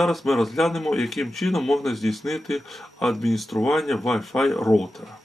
Зараз ми розглянемо, яким чином можна здійснити адміністрування Wi-Fi роутера.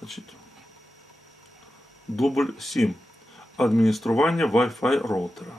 Значить, дубль 7. Адміністрування Wi-Fi роутера.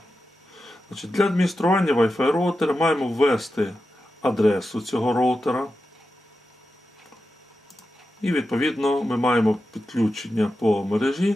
Значить, для адміністрування Wi-Fi роутера маємо ввести адресу цього роутера. І відповідно ми маємо підключення по мережі.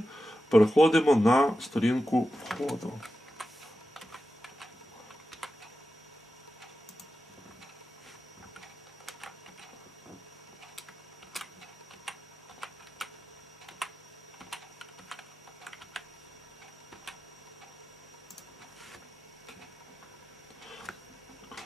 Переходимо на сторінку входу.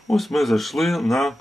Ось ми зайшли на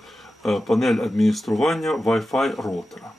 е, панель адміністрування Wi-Fi роутера.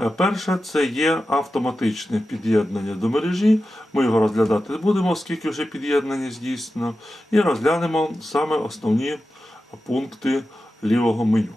Е, Перше це є автоматичне під'єднання до мережі. Ми його розглядати будемо, оскільки вже під'єднання здійснено. І розглянемо саме основні пункти лівого меню.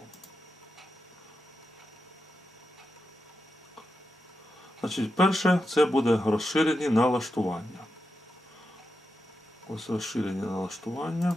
Значить, перше це буде розширені налаштування. Ось розширені налаштування.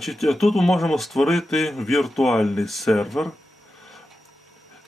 Значить, е, тут ми можемо створити віртуальний сервер.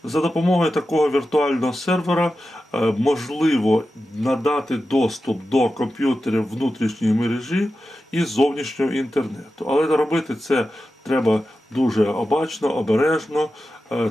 За допомогою такого віртуального сервера е, можливо надати доступ до комп'ютерів внутрішньої мережі і зовнішнього інтернету. Але робити це треба дуже обачно, обережно,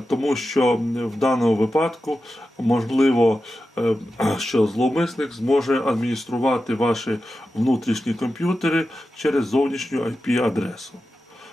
тому що в даному випадку можливо, е, що зловмисник зможе адмініструвати ваші внутрішні комп'ютери через зовнішню IP-адресу.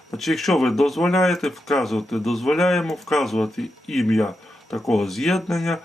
Значить, якщо ви дозволяєте, вказувати дозволяємо, вказувати ім'я такого з'єднання.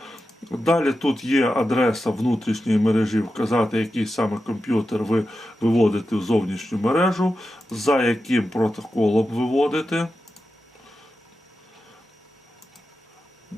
Далі тут є адреса внутрішньої мережі, вказати, який саме комп'ютер ви виводите в зовнішню мережу, за яким протоколом виводите.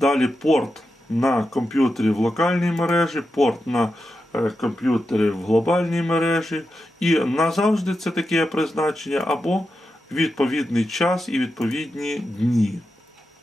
Далі порт на комп'ютері в локальній мережі, порт на е, комп'ютері в глобальній мережі. І назавжди це таке призначення, або відповідний час і відповідні дні.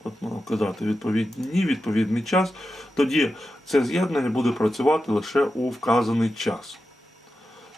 От можна вказати відповідні дні, відповідний час. Тоді це з'єднання буде працювати лише у вказаний час.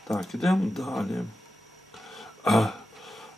Так, ідемо далі.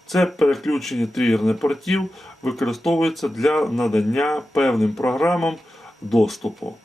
Це переключення тригерних портів використовується для надання певним програмам доступу.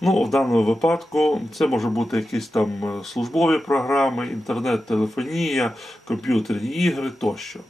Ну, в даному випадку це може бути якісь там е, службові програми, інтернет-телефонія, комп'ютерні ігри тощо.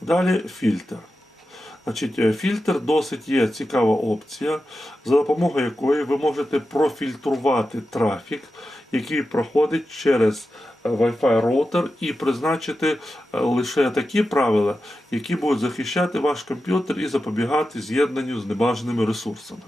Далі фільтр. Значить, е, Фільтр досить є цікава опція, за допомогою якої ви можете профільтрувати трафік, який проходить через е, Wi-Fi роутер, і призначити е, лише такі правила, які будуть захищати ваш комп'ютер і запобігати з'єднанню з небажаними ресурсами.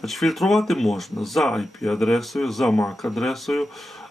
Значить, Фільтрувати можна за IP-адресою, за MAC-адресою,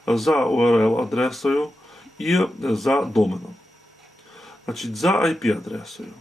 за URL-адресою і за доменом. Значить, За IP-адресою.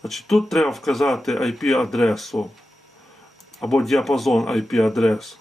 Значить, Тут треба вказати IP-адресу або діапазон IP-адрес, е,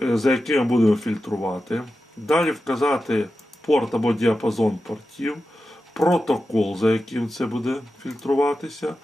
за яким ми будемо фільтрувати. Далі вказати порт або діапазон портів, протокол, за яким це буде фільтруватися.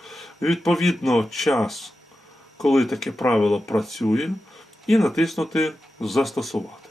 Відповідно, час, коли таке правило працює, і натиснути Застосувати.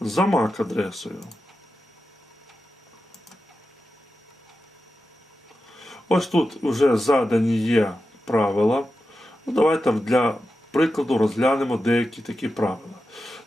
За MAC-адресою. Ось тут вже задані є правила. Ну, Давайте для прикладу розглянемо деякі такі правила.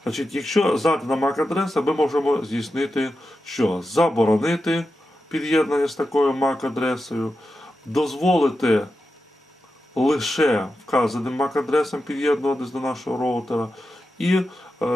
Значить, Якщо задана MAC-адреса, ми можемо здійснити, що заборонити під'єднання з такою MAC-адресою, дозволити лише вказаним MAC-адресам під'єднуватись до нашого роутера, і е,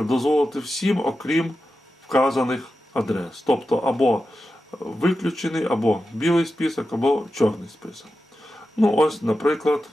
дозволити всім, окрім вказаних адрес. Тобто або виключений або білий список, або чорний список. Ну, ось, наприклад,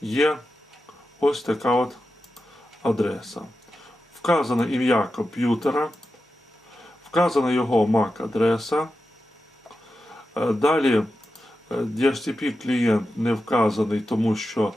є ось така от адреса. Вказане ім'я комп'ютера, вказана його MAC-адреса, Е, Далі е, DHCP клієнт не вказаний, тому що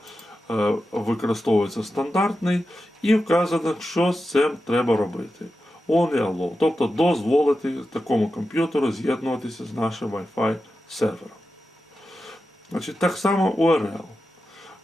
е, використовується стандартний, і вказано, що з цим треба робити. On і allow. Тобто дозволити такому комп'ютеру з'єднуватися з нашим Wi-Fi сервером. Значить, так само URL.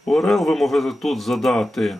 URL ви можете тут задати,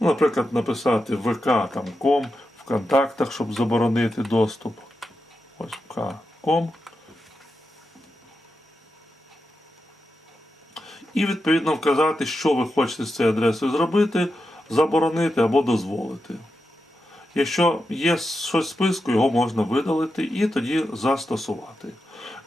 ну, наприклад, написати vk там, com в контактах, щоб заборонити доступ. Ось vk.com. І відповідно вказати, що ви хочете з цією адресою зробити, заборонити або дозволити. Якщо є щось в списку, його можна видалити і тоді застосувати.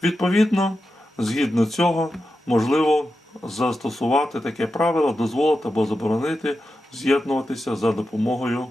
Відповідно, згідно цього, можливо застосувати таке правило, дозволити або заборонити з'єднуватися за допомогою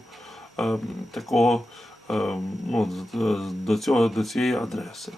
ем, такого ем, ну, до, цього, до цієї адреси.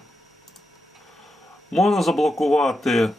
Можна заблокувати е,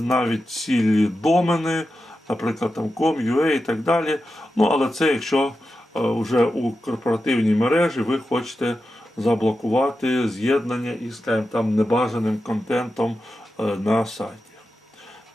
навіть цілі домени, наприклад, там com, UA і так далі. Ну, але це якщо е, вже у корпоративній мережі ви хочете заблокувати з'єднання із там небажаним контентом е, на сайті.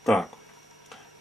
Так,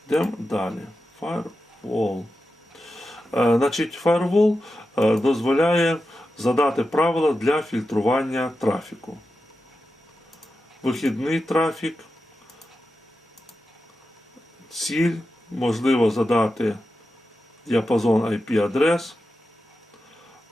йдемо далі. Firewall. Е, Значить, Firewall е, дозволяє задати правила для фільтрування трафіку вихідний трафік, ціль, можливо задати діапазон IP-адрес,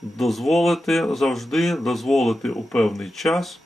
дозволити завжди дозволити у певний час,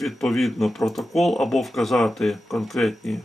відповідно протокол або вказати конкретні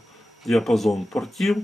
діапазон портів.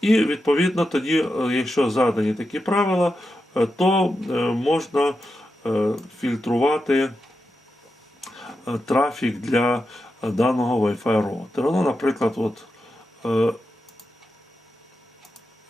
І відповідно тоді, е, якщо задані такі правила, е, то е, можна фільтрувати трафік для даного Wi-Fi роутера. Ну, наприклад, от,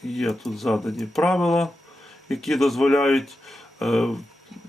є тут задані правила, які дозволяють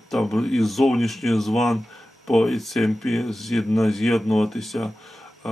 там, із зовнішньої зван по ICMP з'єднуватися, е,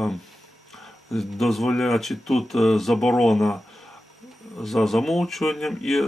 дозволяючи тут е, заборона за замовчуванням і е,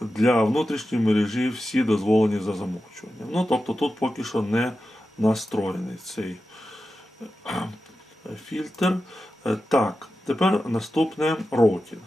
для внутрішньої мережі всі дозволені за замовчуванням. Ну, тобто тут поки що не настроєний цей е, фільтр. Так, тепер наступне роутінг.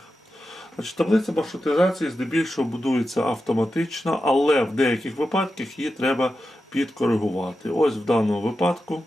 Значить, таблиця маршрутизації здебільшого будується автоматично, але в деяких випадках її треба підкоригувати. Ось в даному випадку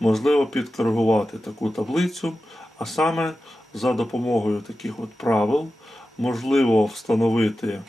можливо підкоригувати таку таблицю, а саме за допомогою таких от правил можливо встановити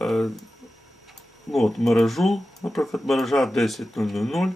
е, ну, от мережу, наприклад, мережа 10.000,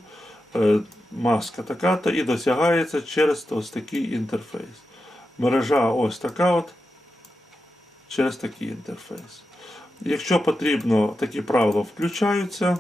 е, маска така-то і досягається через ось такий інтерфейс. Мережа ось така от через такий інтерфейс. Якщо потрібно, такі правила включаються,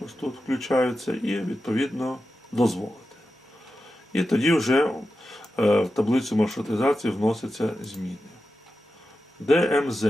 ось тут включаються і відповідно дозволити. І тоді вже е, в таблицю маршрутизації вносяться зміни. ДМЗ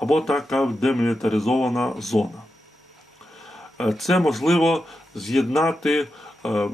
або така демілітаризована зона. Е, Це можливо з'єднати, е,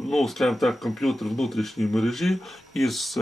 ну, скажімо так, комп'ютер внутрішньої мережі із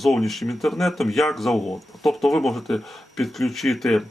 зовнішнім інтернетом як завгодно. Тобто ви можете підключити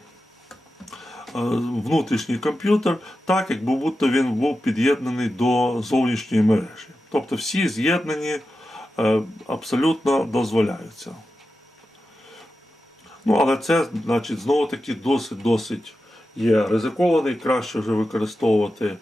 внутрішній комп'ютер так, як будто він був під'єднаний до зовнішньої мережі. Тобто всі з'єднані е, абсолютно дозволяються. Ну, але це, значить, знову таки досить-досить є ризикований. Краще вже використовувати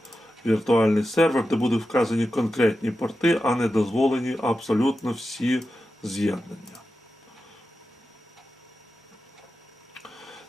віртуальний сервер, де будуть вказані конкретні порти, а не дозволені абсолютно всі з'єднання.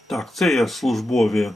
Так, це є службові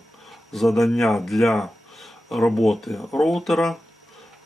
задання для роботи роутера.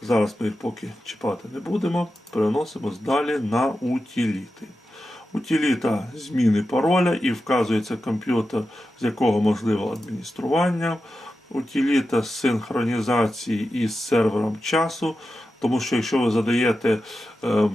Зараз ми їх поки чіпати не будемо. Переносимось далі на утиліти. Утиліта зміни пароля і вказується комп'ютер, з якого можливо адміністрування. Утиліта синхронізації із сервером часу. Тому що якщо ви задаєте, е,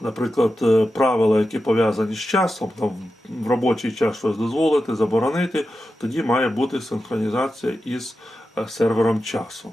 наприклад, е, правила, які пов'язані з часом, там в робочий час щось дозволити, заборонити, тоді має бути синхронізація із е, сервером часу.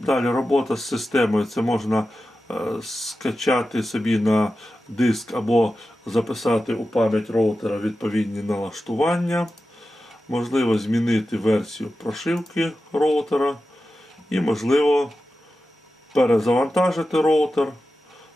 Далі робота з системою це можна е, скачати собі на диск або записати у пам'ять роутера відповідні налаштування. Можливо змінити версію прошивки роутера. І можливо перезавантажити роутер,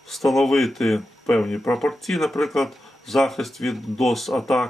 встановити певні прапорці, наприклад, захист від DOS-атак,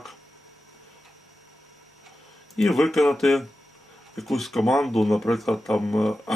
і виконати якусь команду, наприклад, там е,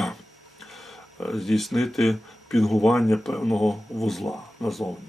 здійснити пінгування певного вузла назовні.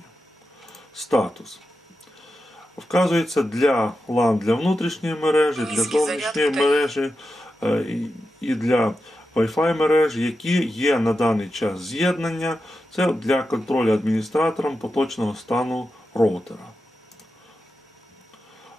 Статус. Вказується для LAN для внутрішньої мережі, для зовнішньої мережі е, і- для Wi-Fi мережі, які є на даний час з'єднання. Це для контролю адміністратором поточного стану роутера.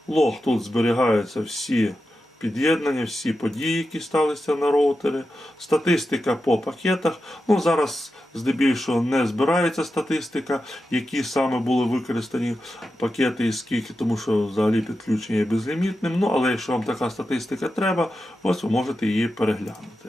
Лог тут зберігаються всі під'єднання, всі події, які сталися на роутері. Статистика по пакетах. Ну, зараз здебільшого не збирається статистика, які саме були використані пакети і скільки, тому що взагалі підключення є безлімітним. Ну, але якщо вам така статистика треба, ось ви можете її переглянути.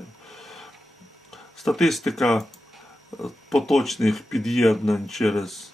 Статистика е, поточних під'єднань через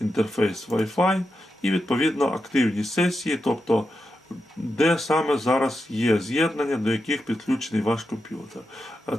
інтерфейс Wi-Fi і відповідно активні сесії, тобто де саме зараз є з'єднання, до яких підключений ваш комп'ютер.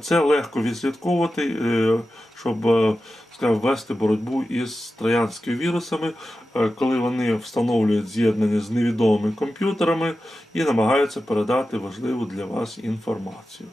Це легко відслідковувати, е, щоб е, скажімо, вести боротьбу із троянськими вірусами, е, коли вони встановлюють з'єднання з невідомими комп'ютерами і намагаються передати важливу для вас інформацію.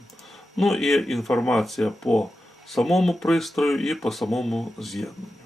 Ну і інформація по самому пристрою і по самому з'єднанню.